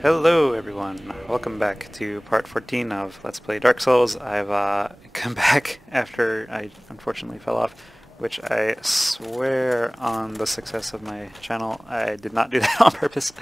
Hello everyone, welcome back to part 14 of Let's Play Dark Souls. I've uh, come back after I unfortunately fell off, which I swear on the success of my channel, I did not do that on purpose.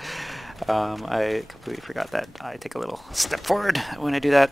Um, I completely forgot that I take a little step forward when I do that,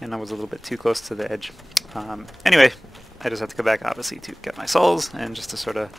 and I was a little bit too close to the edge. Um, anyway, I just have to go back obviously to get my souls, and just to sort of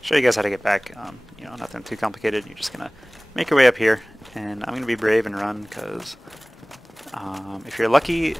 show you guys how to get back. Um, you know, nothing too complicated, you're just going to make your way up here, and I'm going to be brave and run because um, if you're lucky,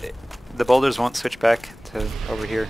the boulders won't switch back to over here.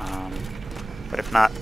Um, but if not,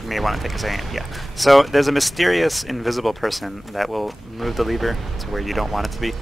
you may want to take a second. Yeah. So there's a mysterious invisible person that will move the lever to where you don't want it to be.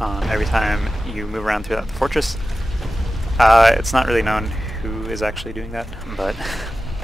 Um, every time you move around throughout the fortress. Uh, it's not really known who is actually doing that, but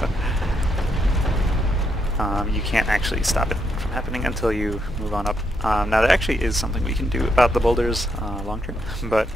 um, you can't actually stop it happening until you move on up. Um, now there actually is something we can do about the boulders uh, long term, but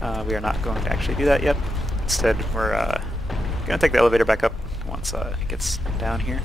uh, we are not going to actually do that yet. Instead, we're uh, going to take the elevator back up once uh, it gets down here.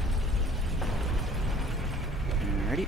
Alrighty.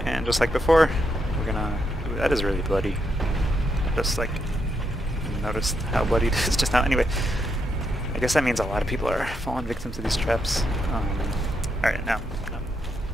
And just like before, we're gonna... That is really bloody. Just like noticed how bloody it is just now. Anyway, I guess that means a lot of people are falling victim to these traps. Um, Alright, now,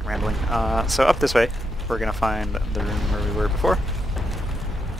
rambling. Uh, so up this way, we're gonna find the room where we were before.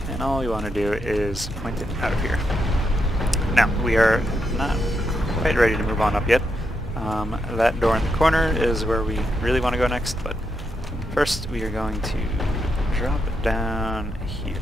And all you want to do is point it out of here. Now, we are not quite ready to move on up yet. Um, that door in the corner is where we really want to go next, but first we are going to drop down here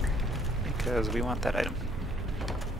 because we want that item.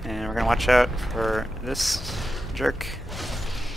And we're going to watch out for this jerk.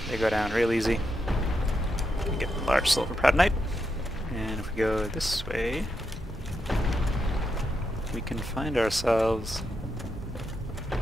They go down real easy. We get a large silver Titanite. And if we go this way, we can find ourselves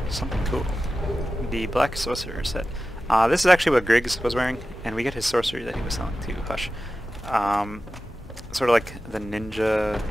something cool. The Black Sorcerer set. Uh, this is actually what Griggs was wearing, and we get his sorcery that he was selling to Hush. Um, sort of like the ninja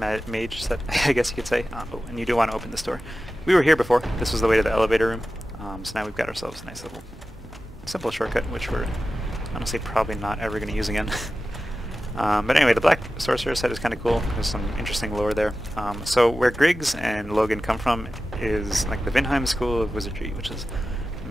ma mage set, I guess you could say. Uh, oh, and you do want to open this door. We were here before. This was the way to the elevator room. Um, so now we've got ourselves a nice little simple shortcut, which we're honestly probably not ever going to use again. Um, but anyway, the Black Sorcerer set is kind of cool. There's some interesting lore there. Um, so where Griggs and Logan come from is like the Vinheim School of Wizardry, which is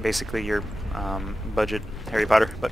basically your um, budget Harry Potter, but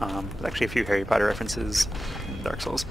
um, there's actually a few Harry Potter references in Dark Souls.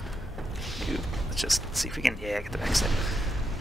Let's just see if we can, yeah, get the backside.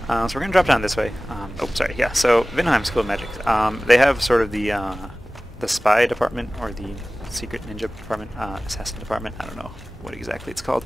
Uh, so we're going to drop down this way. Um, oh, sorry, yeah, so Vinheim School of Magic. Um, they have sort of the, uh, the spy department, or the secret ninja department, uh, assassin department, I don't know what exactly it's called.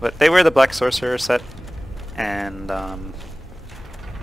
But they wear the Black Sorcerer set, and um,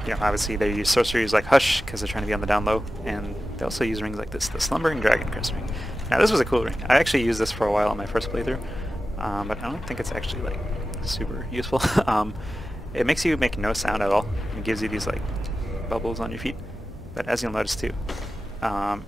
you know, obviously they use sorceries like Hush because they're trying to be on the down low, and they also use rings like this, the Slumbering Dragon Crest ring. Now this was a cool ring. I actually used this for a while on my first playthrough, um, but I don't think it's actually like super useful. um, it makes you make no sound at all. It gives you these like bubbles on your feet, but as you'll notice too, um,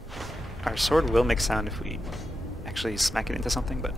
our sword will make sound if we actually smack it into something, but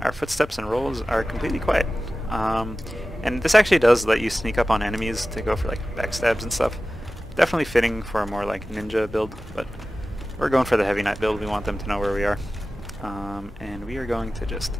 our footsteps and rolls are completely quiet. Um, and this actually does let you sneak up on enemies to go for like backstabs and stuff. Definitely fitting for a more like ninja build, but we're going for the heavy knight build. We want them to know where we are. Um, and we are going to just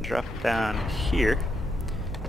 drop down here.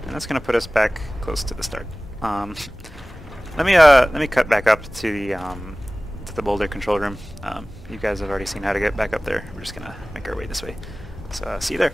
And that's going to put us back close to the start. Um, let me uh, let me cut back up to the um, the boulder control room. Um, you guys have already seen how to get back up there. We're just gonna make our way this way. So uh, see you there.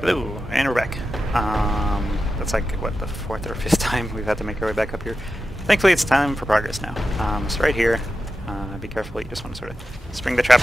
Hello, and we're back. Um, that's like, what, the fourth or fifth time we've had to make our way back up here. Thankfully, it's time for progress now. Um, so right here, uh, be careful, you just want to sort of spring the trap,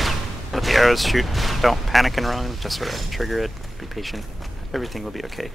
let the arrows shoot, don't panic and run, just sort of trigger it, be patient, everything will be okay.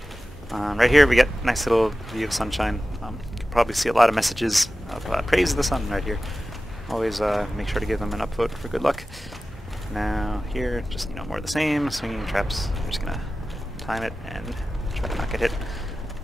Um, right here we get a nice little view of sunshine. Um, you can probably see a lot of messages of uh, praise the sun right here. Always uh, make sure to give them an upvote for good luck. Now here, just you know, more of the same, swinging traps. I'm just gonna time it and try to not get hit.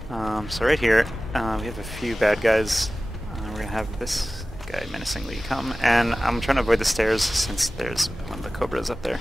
Um, so right here, uh, we have a few bad guys. Uh, we're gonna have this guy menacingly come, and I'm trying to avoid the stairs since there's one of the cobras up there.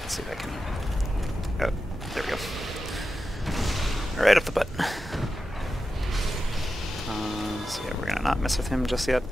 Let's see if I can. Oh, there we go. Right up the butt. Uh, so yeah, we're gonna not mess with him just yet.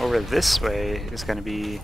Over this way is gonna be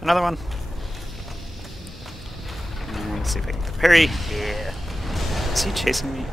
another one. Let's see if I can get the parry. Yeah. Is he chasing me?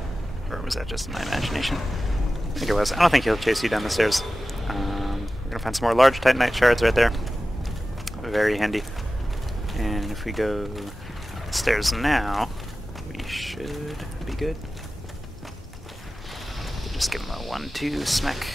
Or was that just my imagination? I think it was. I don't think he'll chase you down the stairs. Um, we're going to find some more large Titanite shards right there. Very handy. And if we go stairs now, we should be good. Just give him a one-two smack.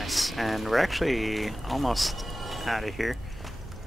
Nice. And we're actually almost out of here.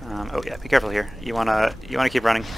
Um, oh yeah, be careful here. You wanna you wanna keep running.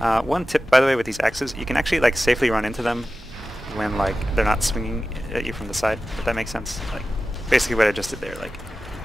Uh, one tip, by the way, with these axes, you can actually like safely run into them when like they're not swinging at you from the side. If that makes sense. Like basically what I just did there. Like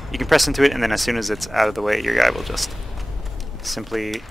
you can press into it, and then as soon as it's out of the way, your guy will just simply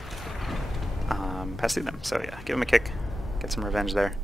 um, pass through them. So yeah, give him a kick, get some revenge there.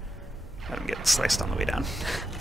Let him get sliced on the way down.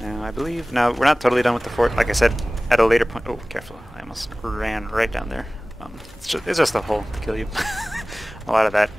now I believe, now we're not totally done with the fort. Like I said, at a later point, oh careful, I almost ran right down there. Um, it's, just, it's just a hole to kill you. a lot of that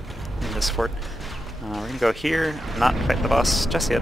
in this fort. Uh, we're gonna go here, not fight the boss just yet.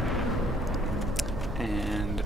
And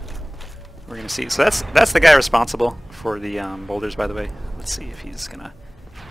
we're gonna see. So that's that's the guy responsible for the um, boulders, by the way. Let's see if he's gonna.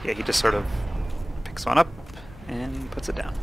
Yeah, he just sort of picks one up and puts it down.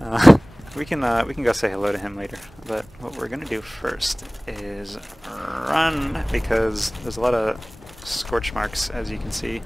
Uh, we can uh, we can go say hello to him later, but what we're gonna do first is run because there's a lot of scorch marks, as you can see.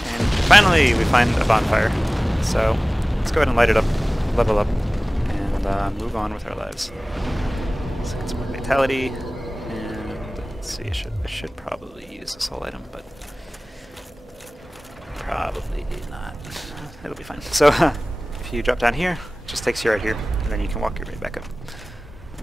And finally, we find a bonfire. So let's go ahead and light it up, level up, and uh, move on with our lives. Let's get some more vitality, and let's see. I should I should probably use this whole item, but probably not. It'll be fine. So if you drop down here, just takes you right here, and then you can walk your way back up.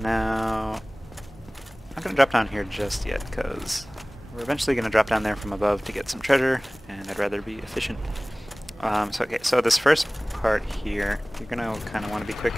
Now, I'm not going to drop down here just yet, because we're eventually going to drop down there from above to get some treasure, and I'd rather be efficient. Um, so okay, so this first part here, you're going to kind of want to be quick,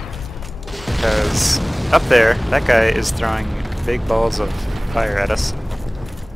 because up there, that guy is throwing big balls of fire at us,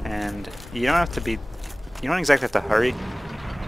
and you don't have to be, you don't exactly have to hurry.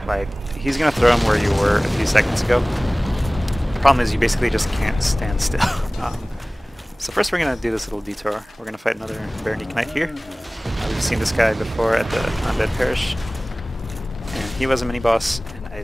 Like, he's going to throw them where you were a few seconds ago. Problem is you basically just can't stand still. um, so first we're going to do this little detour. We're going to fight another Berenike Knight here. Uh, we've seen this guy before at the Undead Parish. And he was a mini-boss, and I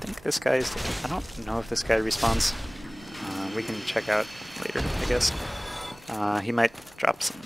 think this guy is... I don't know if this guy respawns. Uh, we can check out later, I guess. Uh, he might drop some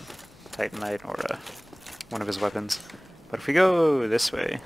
Titanite or uh, one of his weapons. But if we go this way,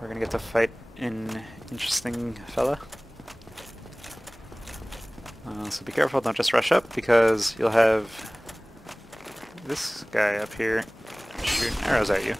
we're going to get to fight an interesting fella. Uh, so be careful, don't just rush up, because you'll have this guy up here shooting arrows at you.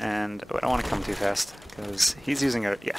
And oh, I don't want to come too fast, because he's using a, yeah,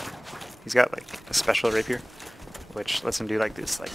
he's got like a special rapier, which lets him do like this like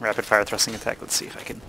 rapid fire thrusting attack. Let's see if I can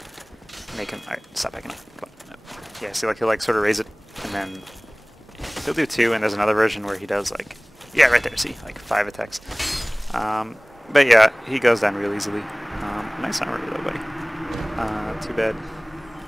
make him, alright, stop backing up. Yeah, see like he'll like sort of raise it, and then he'll do two, and there's another version where he does like, yeah, right there, see, like five attacks. Um, but yeah, he goes down real easily. Um, nice armor though, buddy. Uh, too bad,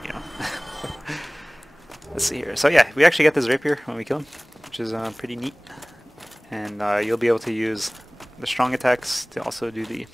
you know. Let's see here. So yeah, we actually get this rapier when we kill him, which is uh, pretty neat. And uh, you'll be able to use the strong attacks to also do the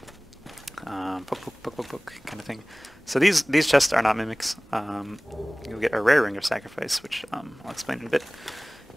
um, poke, poke, poke, poke, poke kind of thing. So these these chests are not mimics. Um, you'll get a rare ring of sacrifice, which um, I'll explain in a bit.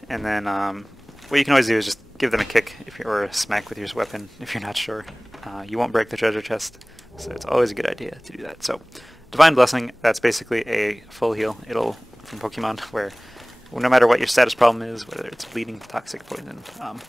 And then um, what you can always do is just give them a kick if you're, or a smack with your weapon if you're not sure. Uh, you won't break the treasure chest, so it's always a good idea to do that. So, Divine Blessing, that's basically a full heal. It'll, from Pokemon, where no matter what your status problem is, whether it's bleeding, toxic, poison, um,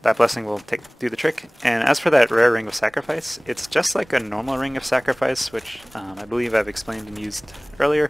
that blessing will take do the trick. And as for that rare ring of sacrifice, it's just like a normal ring of sacrifice, which um, I believe I've explained and used earlier,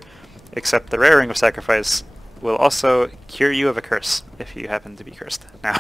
except the rare ring of sacrifice will also cure you of a curse if you happen to be cursed. Now,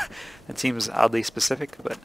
it seems oddly specific, but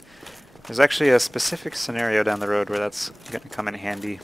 there's actually a specific scenario down the road where that's going to come in handy,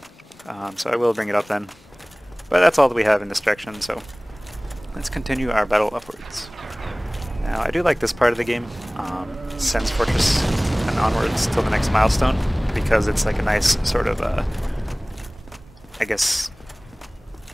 um, so I will bring it up then. But that's all that we have in this direction, so let's continue our battle upwards. Now, I do like this part of the game, um, Sen's Fortress and onwards till the next milestone, because it's like a nice sort of, uh, I guess,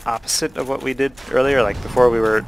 opposite of what we did earlier. Like before we were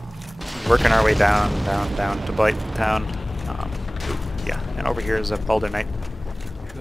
working our way down, down, down to Blight Town. Um, yeah, and over here is a Balder Knight.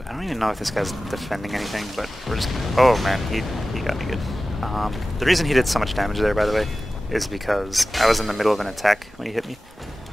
I don't even know if this guy's defending anything, but we're just... Oh man, he, he got me good. Um, the reason he did so much damage there, by the way, is because I was in the middle of an attack when he hit me.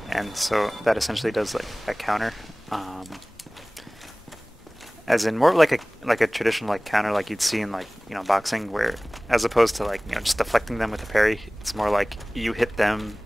And so that essentially does like a counter. Um, as in more like a like a traditional like counter like you'd see in like you know boxing where as opposed to like you know just deflecting them with a parry it's more like you hit them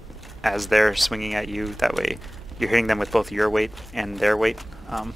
as they're swinging at you that way you're hitting them with both your weight and their weight um,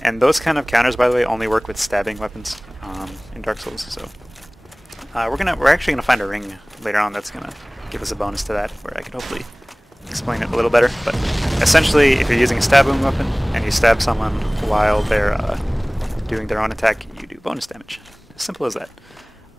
and those kind of counters by the way only work with stabbing weapons um, in Dark Souls so uh, we're gonna we're actually gonna find a ring later on that's gonna give us a bonus to that where I could hopefully explain it a little better. But essentially, if you're using a stabbing weapon and you stab someone while they're uh, doing their own attack, you do bonus damage. As simple as that.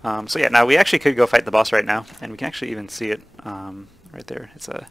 Um, so yeah, now we actually could go fight the boss right now, and we can actually even see it um, right there. It's a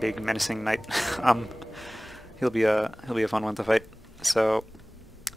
big menacing knight. um, he'll be a he'll be a fun one to fight. So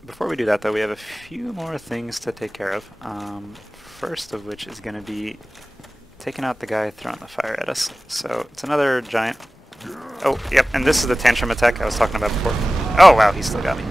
before we do that, though, we have a few more things to take care of. Um, first of which is going to be taking out the guy throwing the fire at us. So it's another giant. Oh, yep, and this is the tantrum attack I was talking about before. Oh, wow, he still got me.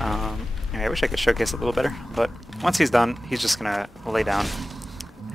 Um, I wish I could showcase it a little better, but once he's done, he's just going to lay down,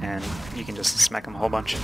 and you can just smack him a whole bunch.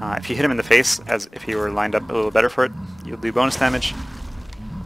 Uh, if you hit him in the face, as if he were lined up a little better for it, you'll do bonus damage,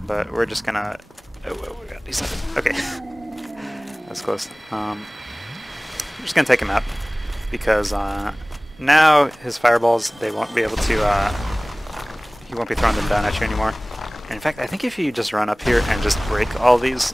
but we're just to... Oh, oh, we got Okay. That's close. Um, I'm just to take him out because uh, now his fireballs, they won't be able to, uh, he won't be throwing them down at you anymore. And in fact, I think if you just run up here and just break all these,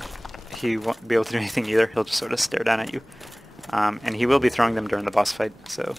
he won't be able to do anything either. He'll just sort of stare down at you. Um, and he will be throwing them during the boss fight, so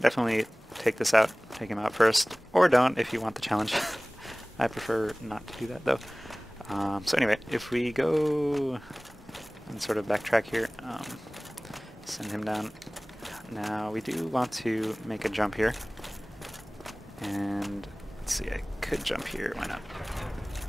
definitely take this out, take him out first, or don't if you want the challenge. I prefer not to do that though. Um, so anyway, if we go and sort of backtrack here, um, send him down, now we do want to make a jump here. And let's see, I could jump here, why not?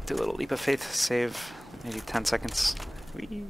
Do a little leap of faith, save maybe 10 seconds. We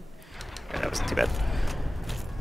that wasn't too bad.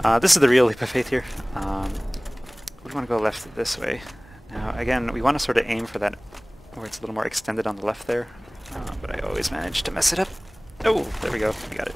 Uh, this is the real leap of faith here. Um, we want to go left this way. Now again, we want to sort of aim for that where it's a little more extended on the left there. Uh, but I always manage to mess it up. Oh, there we go. We got it.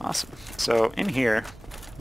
Awesome. So in here,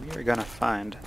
we are going to find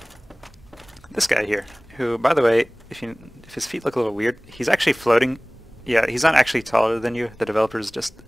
this guy here, who, by the way, if you if his feet look a little weird, he's actually floating. Yeah, he's not actually taller than you. The developers just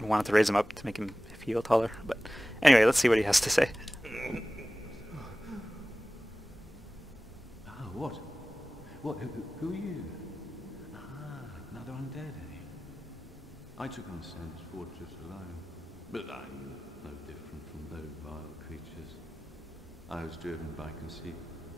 wanted to raise him up to make him feel taller. But anyway, let's see what he has to say. Ah, what? What? Who, who are you? Ah, another undead, eh? I took on Sen's fortress alone, but I'm no different from those vile creatures. I was driven by conceit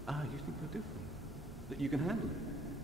Ah, you think you're different? That you can handle it?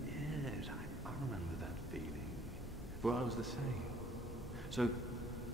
Yes, I, I remember that feeling. For I was the same. So,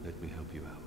let me help you out.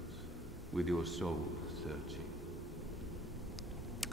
With your soul searching.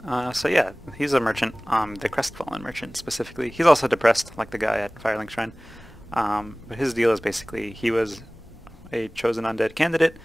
Uh, so yeah, he's a merchant, um, the Crestfallen merchant specifically. He's also depressed, like the guy at Firelink Shrine. Um, but his deal is basically he was a chosen undead candidate,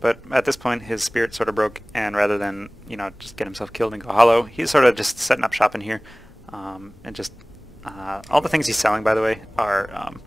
but at this point, his spirit sort of broke, and rather than you know just get himself killed and go hollow, he's sort of just setting up shop in here, um, and just uh, all the things he's selling, by the way, are um,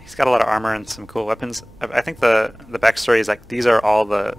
he's got a lot of armor and some cool weapons. I, I think the the backstory is like these are all the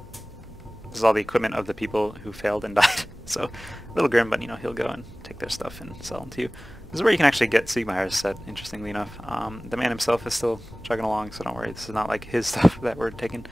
this is all the equipment of the people who failed and died. So little grim, but you know he'll go and take their stuff and sell them to you. This is where you can actually get Siegmeyer's set, interestingly enough. Um, the man himself is still chugging along, so don't worry. This is not like his stuff that we're taking.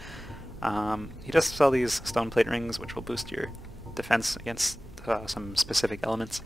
Um, he does sell these stone plate rings, which will boost your defense against uh, some specific elements.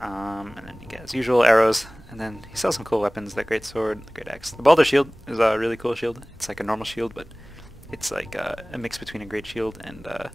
Um, and then you get, as usual, arrows. And then he sells some cool weapons, the great sword, the great axe. The Balder shield is a really cool shield. It's like a normal shield, but it's like uh, a mix between a great shield and uh,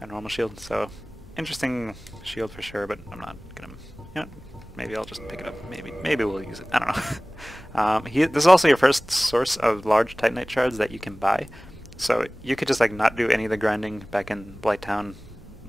a normal shield. So interesting shield for sure, but I'm not gonna. You know, maybe I'll just pick it up. Maybe maybe we'll use it. I don't know. um, he, this is also your first source of large Titanite shards that you can buy. So you could just like not do any of the grinding back in Blighttown,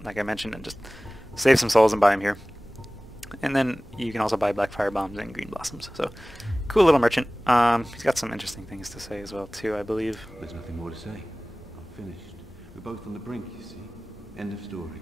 like I mentioned, and just save some souls and buy them here. And then you can also buy black fire bombs and green blossoms. So cool little merchant. Um, he's got some interesting things to say as well too, I believe. There's nothing more to say. I'm finished. We're both on the brink, you see. End of story.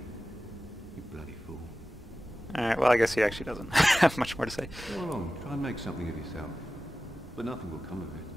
You bloody fool. Alright, well I guess he actually doesn't have much more to say. Go along, try and make something of yourself. But nothing will come of it.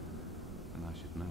And I should know.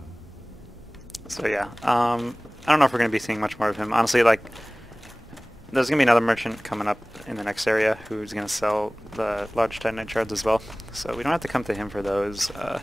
So yeah, um, I don't know if we're going to be seeing much more of him. Honestly, like, there's going to be another merchant coming up in the next area who's going to sell the large Titanite shards as well. So we don't have to come to him for those. Uh,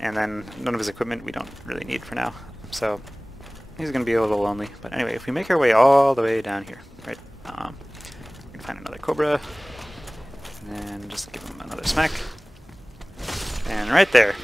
and then none of his equipment we don't really need for now. so he's going to be a little lonely. But anyway, if we make our way all the way down here, right, um, we can find another Cobra, and then just give him another smack. And right there,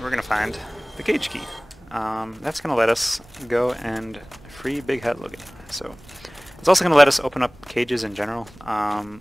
we're going to find the cage key. Um, that's going to let us go and free Big Hat Logan. So it's also going to let us open up cages in general. Um,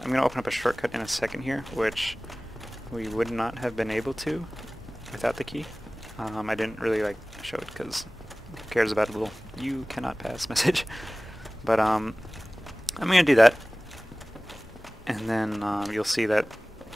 I'm going to open up a shortcut in a second here, which we would not have been able to without the key. Um, I didn't really like show it because cares about a little you cannot pass message. But um, I'm going to do that. And then um, you'll see that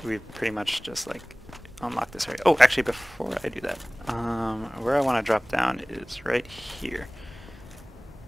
we've pretty much just like unlock this area. Oh, actually, before I do that, um, where I want to drop down is right here.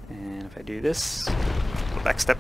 And if I do this, back step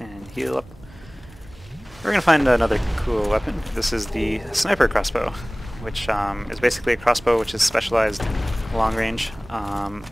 and heal up, we're going to find another cool weapon. This is the sniper crossbow, which um, is basically a crossbow which is specialized long range. Um,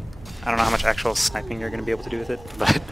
I don't know how much actual sniping you're going to be able to do with it, but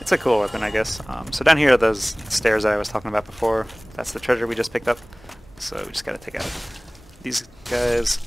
it's a cool weapon, I guess. Um, so down here are those stairs I was talking about before. That's the treasure we just picked up. So we just gotta take out these guys.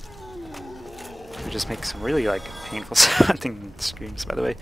We just make some really like painful sounding screams, by the way.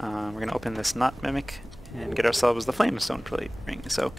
Um, we're gonna open this not mimic and get ourselves the flamestone plate ring. So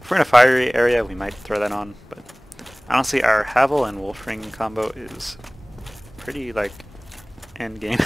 if we're in a fiery area, we might throw that on, but honestly, our Havel and Wolf ring combo is pretty like end game.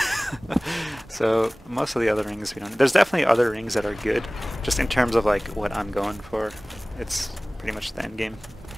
so most of the other rings we don't. There's definitely other rings that are good, just in terms of like what I'm going for. It's pretty much the end game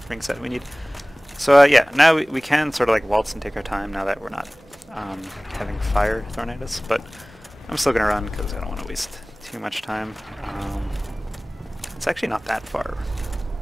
ring set we need. So uh, yeah, now we, we can sort of like waltz and take our time now that we're not um, having fire thrown at us, but I'm still going to run because I don't want to waste too much time. Um, it's actually not that far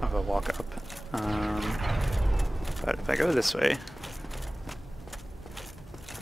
of a walk up. Um, but if I go this way,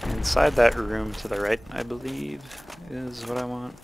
inside that room to the right, I believe, is what I want.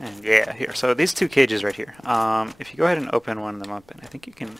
And yeah, here. So these two cages right here. Um, if you go ahead and open one of them up, and I think you can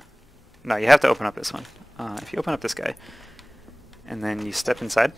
no, you have to open up this one. Uh, if you open up this guy, and then you step inside,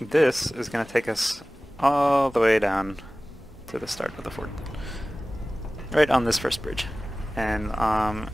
this is going to take us all the way down to the start of the fort. Right on this first bridge. And um,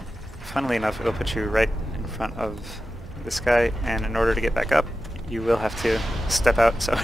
funnily enough, it'll put you right in front of this guy, and in order to get back up, you will have to step out, so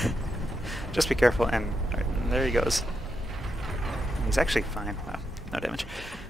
just be careful, and, right, and there he goes. He's actually fine. Wow, no damage.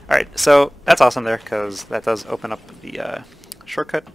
Alright, so that's awesome there, because that does open up the uh, shortcut.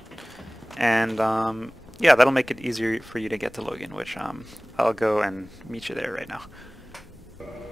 And um, yeah, that'll make it easier for you to get to Logan, which um, I'll go and meet you there right now.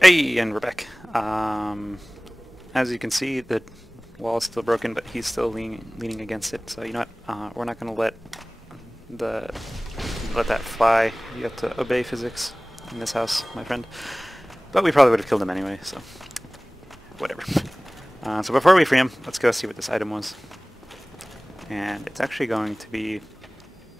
Hey, and we're back. Um, as you can see, the wall is still broken, but he's still leaning, leaning against it. So you know what? Uh, we're not going to let the let that fly. You have to obey physics in this house, my friend. But we probably would have killed him anyway, so whatever. Uh, so before we free him, let's go see what this item was. And it's actually going to be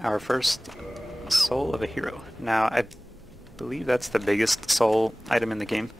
our first soul of a hero. Now, I believe that's the biggest soul item in the game.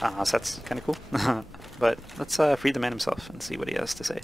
Uh, so that's kind of cool. but let's uh, free the man himself and see what he has to say.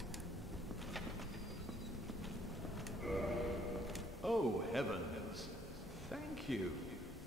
Oh, heavens. Thank you.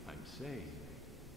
I'm safe.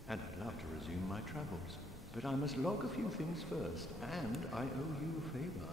And I'd love to resume my travels. But I must log a few things first, and I owe you a favor.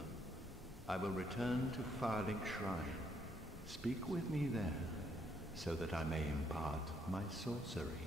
I will return to Firelink Shrine. Speak with me there, so that I may impart my sorcery.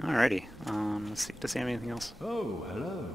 Alrighty, um, let's see, does he have anything else? Oh, hello.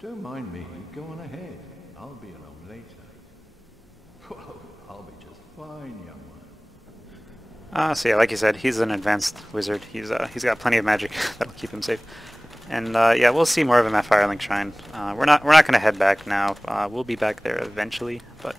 Don't mind me, go on ahead. I'll be along later. Whoa, I'll be just fine, young one. Uh, so yeah, like you said, he's an advanced wizard. He's uh, he's got plenty of magic that'll keep him safe. And uh, yeah, we'll see more of him at Firelink Shrine. Uh, we're not we're not gonna head back now. Uh, we'll be back there eventually, but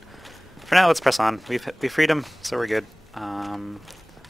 for now, let's press on. We've we freed him, so we're good. Um,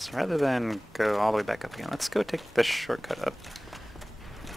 so rather than go all the way back up again, let's go take the shortcut up,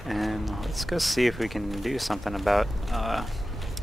and let's go see if we can do something about uh,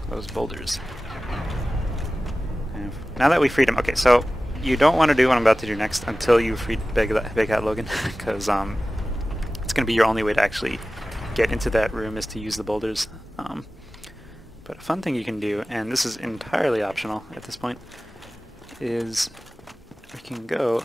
those boulders. Now that we freed him, okay, so you don't want to do what I'm about to do next until you freed Big, Big Hat Logan, because um, it's going to be your only way to actually get into that room is to use the boulders. Um, but a fun thing you can do, and this is entirely optional at this point, is we can go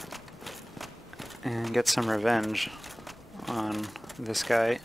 and get some revenge on this guy.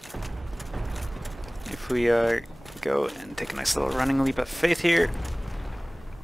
If we uh, go and take a nice little running leap of faith here,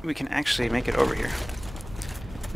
we can actually make it over here.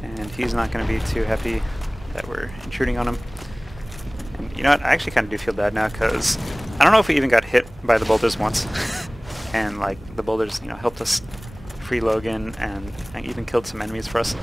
and he's not going to be too happy that we're intruding on him. And you know what, I actually kind of do feel bad now, because I don't know if we even got hit by the boulders once, and like the boulders, you know, helped us free Logan and, and even killed some enemies for us.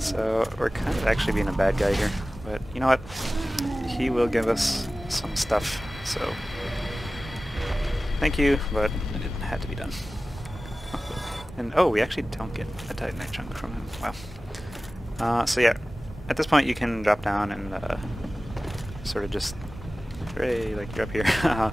So we're kind of actually being a bad guy here. But you know what? He will give us some stuff, so thank you, but it had to be done. And oh, we actually don't get a Titanite chunk from him. Wow. Uh, so yeah, at this point you can drop down and uh, sort of just, hooray, like you're up here.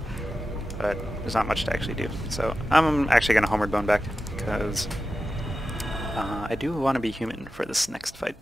but there's not much to actually do. So I'm actually going to homeward bone back because uh, I do want to be human for this next fight.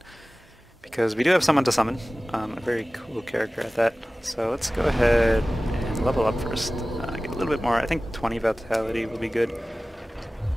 Because we do have someone to summon, um, a very cool character at that. So let's go ahead and level up first. Uh, get a little bit more, I think 20 vitality will be good.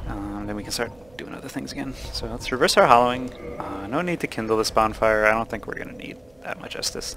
Um, then we can start doing other things again. So let's reverse our hollowing. Uh, no need to kindle this bonfire, I don't think we're going to need that much Estus.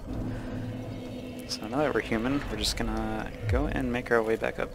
So now that we're human, we're just gonna go and make our way back up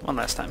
one last time.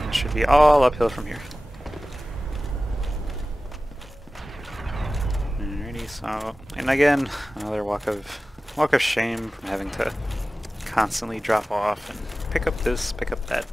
And it should be all uphill from here. Alrighty, so and again, another walk of walk of shame from having to constantly drop off and pick up this, pick up that.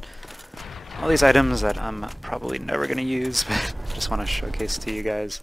All these items that I'm probably never gonna use, but just want to showcase to you guys.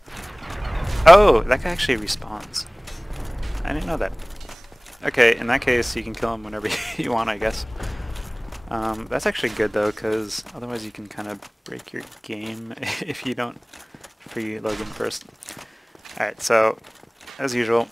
Oh, that guy actually respawns. I didn't know that. Okay, in that case, you can kill him whenever you want, I guess. Um, that's actually good, though, because otherwise you can kind of break your game if you don't free Logan first. Alright, so, as usual,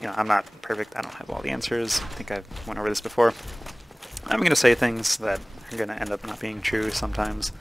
you know, I'm not perfect, I don't have all the answers, I think I went over this before. I'm going to say things that are going to end up not being true sometimes.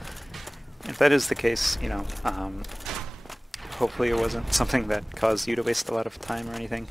If that is the case, you know, um, hopefully it wasn't something that caused you to waste a lot of time or anything.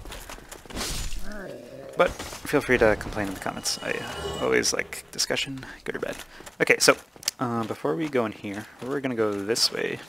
But feel free to complain in the comments. I uh, always like discussion, good or bad. Okay, so uh, before we go in here, we're going to go this way.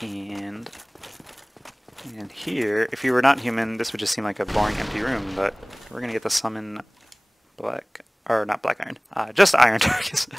And and here, if you were not human, this would just seem like a boring empty room, but we're going to get the summon black, or not black iron, uh, just iron Tarkus.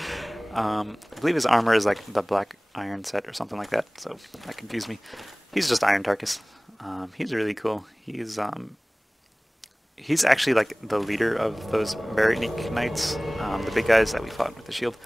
um, I believe his armor is like the black iron set or something like that, so that confused me. He's just Iron Tarkus. Um, he's really cool. He's um, he's actually like the leader of those Berenike Knights, um, the big guys that we fought with the shield.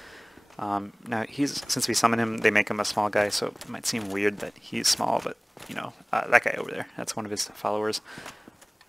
Um, now he's since we summon him, they make him a small guy, so it might seem weird that he's small, but you know uh, that guy over there, that's one of his followers.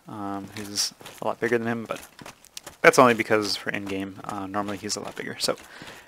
Um, a lot bigger than him, but that's only because for in-game, uh, normally he's a lot bigger. So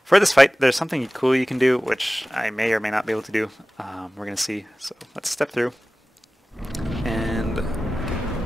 for this fight, there's something cool you can do, which I may or may not be able to do. Um, we're going to see. So let's step through. And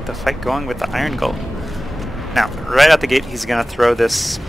the fight going with the Iron Golem. Now, right out the gate, he's going to throw this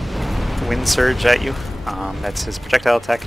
Wind Surge at you. Um, that's his projectile attack.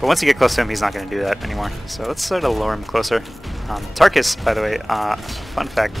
But once you get close to him, he's not going to do that anymore. So let's sort of lure him closer. Um, Tarkus, by the way, uh, fun fact,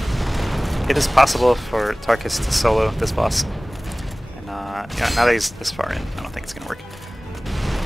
it is possible for Tarkus to solo this boss. And uh, yeah, now that he's this far in, I don't think it's going to work.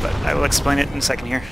But I will explain it in a second here.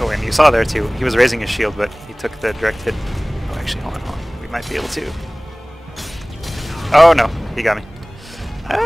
Oh, and you saw there too, he was raising his shield, but he took the direct hit. Oh, actually, hold on, hold on. We might be able to. Oh no, he got me. Uh,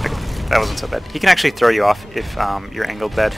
okay, that wasn't so bad. He can actually throw you off if um, you're angled bad,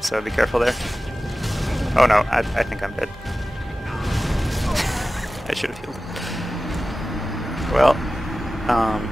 so be careful there. Oh no, I, I think I'm dead. I should have healed. Well, um,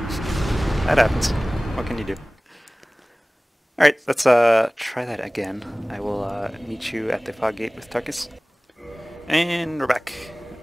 that happens. What can you do? Alright, let's uh, try that again. I will uh, meet you at the fog gate with Tarkus. And we're back.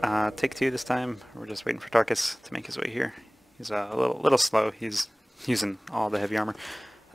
Uh, take two this time. We're just waiting for Tarkus to make his way here. He's uh, a little little slow. He's using all the heavy armor.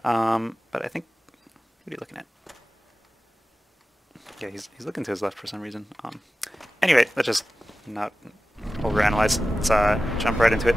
Um, but I think... What are you looking at? Yeah, he's, he's looking to his left for some reason. Um, anyway, let's just not overanalyze. Let's uh, jump right into it.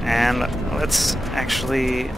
And let's actually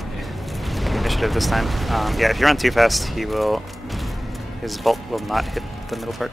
initiative this time. Um, yeah, if you run too fast, he will... His bolt will not hit the middle part.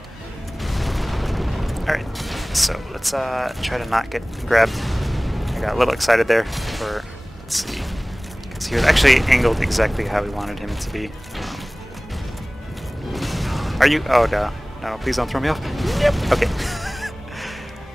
Alright, so let's uh, try to not get grabbed. I got a little excited there for... Let's see. Because he was actually angled exactly how we wanted him to be. Um, are you... Oh, no. No, please don't throw me off. Yep. Okay.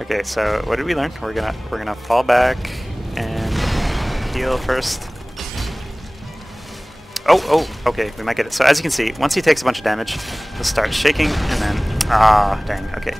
okay, so what did we learn? We're gonna we're gonna fall back and heal first Oh, oh, okay, we might get it. So as you can see, once he takes a bunch of damage, he'll start shaking, and then... Ah, dang, okay.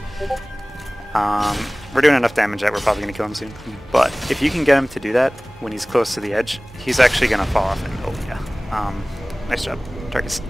Um, we're doing enough damage that we're probably going to kill him soon. But if you can get him to do that when he's close to the edge, he's actually going to fall off and... Oh, yeah. Um, nice job, Tarkus.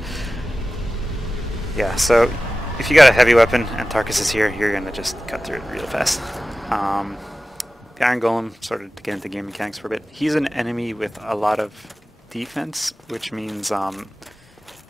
Yeah, so if you got a heavy weapon and Tarkus is here, you're going to just cut through it real fast. Um, the Iron Golem, of to get into game mechanics for a bit, he's an enemy with a lot of defense, which means um,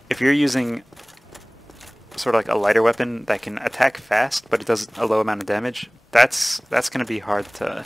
if you're using sort of like a lighter weapon that can attack fast, but it does a low amount of damage, that's that's going to be hard to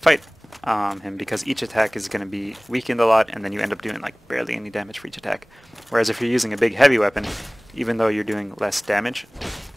fight um, him because each attack is going to be weakened a lot, and then you end up doing like barely any damage for each attack. Whereas if you're using a big heavy weapon, even though you're doing less damage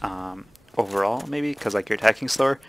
um, overall, maybe because like you're attacking slower,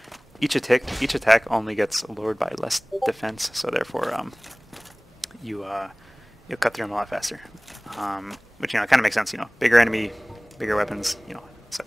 each attack each attack only gets lowered by less defense, so therefore um, you uh, you'll cut through them a lot faster. Um, which you know kind of makes sense. You know, bigger enemy, bigger weapons. You know, so.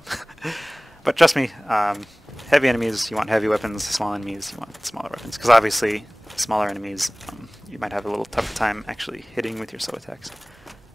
but trust me, um, heavy enemies you want heavy weapons. Small enemies you want smaller weapons. Because obviously, smaller enemies um, you might have a little tougher time actually hitting with your slow attacks.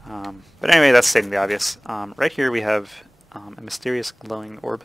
Um, but anyway, that's stating the obvious. Um, right here we have um, a mysterious glowing orb,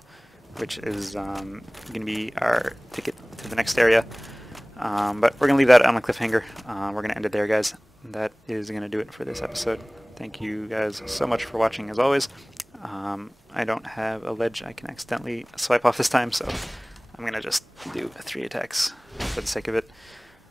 which is um, going to be our ticket to the next area. But we're going to leave that on a cliffhanger. Uh, we're going to end it there, guys. That is going to do it for this episode. Thank you guys so much for watching, as always. I don't have a ledge I can accidentally swipe off this time, so I'm going to just do three attacks for the sake of it.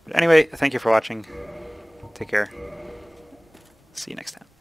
But anyway, thank you for watching. Take care. See you next time.